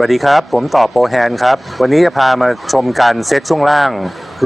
สวัสดีครับ ผมต่อโปรแฮนครับ วันนี้จะพามาชมการเซตช่วงล่าง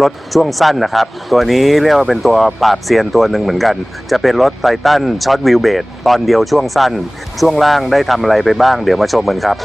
รถช่วงสั้นนะครับ ตัวนี้เรียกว่าเป็นตัวปราบเซียนตัวหนึ่งเหมือนกัน จะเป็นรถไททันช็อตวิวเบดตอนเดียวช่วงสั้น ช่วงล่างได้ทำอะไรไปบ้างเดี๋ยวมาชมกันครับ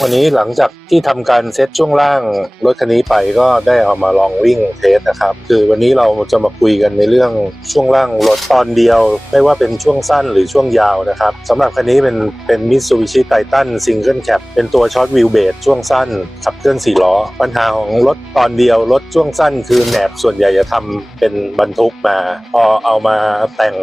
วันนี้หลังจาก ที่ทำการเซตช่วงล่างรถคันนี้ไปก็ได้เอามาลองวิ่งเทสนะครับ คือวันนี้เราจะมาคุยกันในเรื่องช่วงล่างรถตอนเดียว ไม่ว่าเป็นช่วงสั้นหรือช่วงยาวนะครับสำหรับคันนี้เป็นเป็นมิ t ซูบิชิไททันซิงเกิลแคปเป็นตัวช็อตวิวเบสช่วงสั้นขับเคลื่อน4ล้อ ปัญหาของรถตอนเดียวรถช่วงสั้น คือแหนบส่วนใหญ่จะทำเป็นบรรทุกมา พอเอามาแต่ง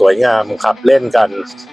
สวยงามขับเล่นกัน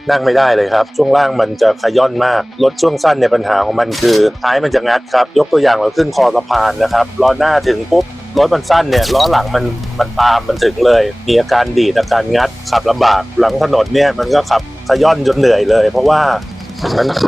นั่งไม่ได้เลยครับ ช่วงล่างมันจะขย่อนมากรถช่วงสั้นในยปัญหาของมันคือท้ายมันจะงัดครับยกตัวอย่างเราขึ้นคอสะพานนะครับล้อหน้าถึงปุ๊บรถมันสั้นเนี่ยล้อหลังมันมันตามมันถึงเลย มีอาการดีดอาการงัดขับลำบากหลังถนนเนี่ยมันก็ขับขย่อนจนเหนื่อยเลย เพราะว่า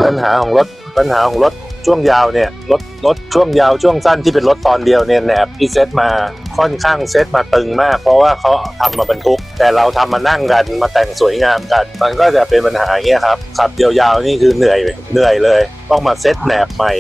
ปัญหาของรถปัญหาของรถช่วงยาวเนี่ยรถรถช่วงยาวช่วงสั้นที่เป็นรถตอนเดียวเนี่ยแหนบที่เซ็ตมาค่อนข้างเซ็ตมาตึงมาก เพราะว่าเขาทำมาบรรทุก แต่เราทำมานั่งกันมาแต่งสวยงามกัน มันก็จะเป็นปัญหาเงี้ยครับขับยาวๆนี่คือเหนื่อยเหนื่อยเลย ต้องมาเซ็ตแหนบใหม่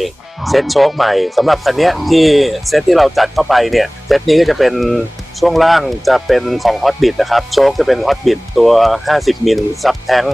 เซ็ตโชคใหม่สำหรับคันนี้ที่เซ็ตที่เราจัดเข้าไปเนี่ยเซ็ตนี้ก็จะเป็นช่วงล่างจะเป็นของฮอตบิ t นะครับ โชคจะเป็นฮอตบิ t ตัว 50 มิลซับแท้ง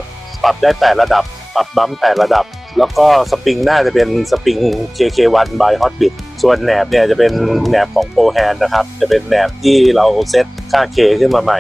ปรับได้ 8 ระดับ ปรับบัมป์8ระดับ แล้วก็สปริงหน้าจะเป็นสปริง KK1 by Hotbit ส่วนแหนบเนี่ยจะเป็นแหนบของโปรแฮนนะครับ จะเป็นแหนบที่เราเซ็ตค่า K ขึ้นมาใหม่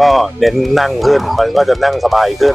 ก็เน้นนั่งขึ้น มันก็จะนั่งสบายขึ้น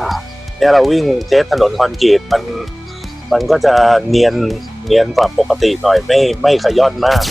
เนี่ยเราวิ่งเทสถนนคอนกรีตมัน มันก็จะเนียนเนียนกว่าปกติหน่อยไม่ไม่ขย่อนมาก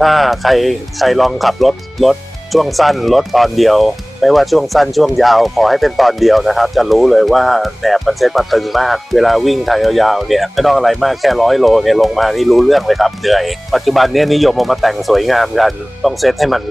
ถ้าใครใครลองขับรถรถช่วงสั้นรถตอนเดียว ไม่ว่าช่วงสั้นช่วงยาวขอให้เป็นตอนเดียวนะครับ จะรู้เลยว่าแหนบมันเซ็ตมาตึงมาก เวลาวิ่งทางยาวๆเนี่ยไม่ต้องอะไรมากแค่ร้อยโลเนี่ยลงมานี่รู้เรื่องเลยครับเหนื่อยปัจจุบันนี้นิยมเอามาแต่งสวยงามกัน ต้องเซ็ตให้มัน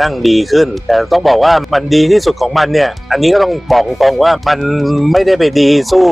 นั่งดีขึ้น แต่ต้องบอกว่ามันดีที่สุดของมันเนี่ย อันนี้ก็ต้องบอกตรงว่ามันไม่ได้ไปดีสู้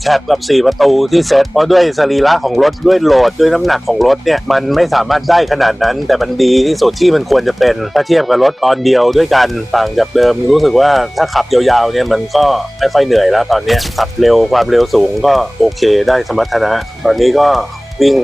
แคปกับ 4 ประตูที่เซ็ตเพราะด้วยสรีระของรถด้วยโหลดด้วยน้ำหนักของรถเนี่ยมันไม่สามารถได้ขนาดนั้น แต่มันดีที่สุดที่มันควรจะเป็นถ้าเทียบกับรถตอนเดียวด้วยกันต่างจากเดิมรู้สึกว่าถ้าขับยาวๆเนี่ยมันก็ไม่ค่อยเหนื่อยแล้วตอนนี้ขับเร็วความเร็วสูงก็โอเคได้สมรรถนะ ตอนนี้ก็วิ่ง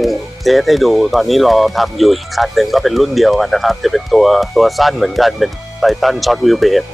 เทสให้ดูตอนนี้รอทำอยู่อีกคันหนึ่งก็เป็นรุ่นเดียวกันนะครับ จะเป็นตัวตัวสั้นเหมือนกันเป็นไททันช็อตวิวเบส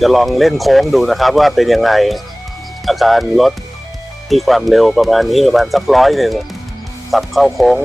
จะลองเล่นโค้งดูนะครับว่าเป็นยังไงอาการรถที่ความเร็วประมาณนี้ประมาณสักร้อยหนึ่งขับเข้าโค้ง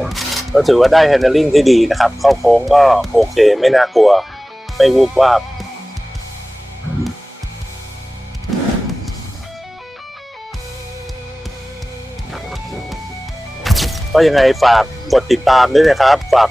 ก็ถือว่าได้ handling ที่ดีนะครับ เข้าโค้งก็โอเคไม่น่ากลัว ไม่วูบวาบ ก็ยังไงฝากกดติดตามด้วยนะครับ ฝาก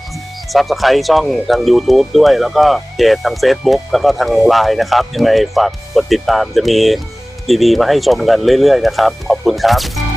ซับสไครต์ช่องทาง YouTube ด้วย แล้วก็เพจทาง Facebook แล้วก็ทาง Line นะครับ ยังไงฝากกดติดตามจะมีดีๆ มาให้ชมกันเรื่อยๆนะครับ ขอบคุณครับ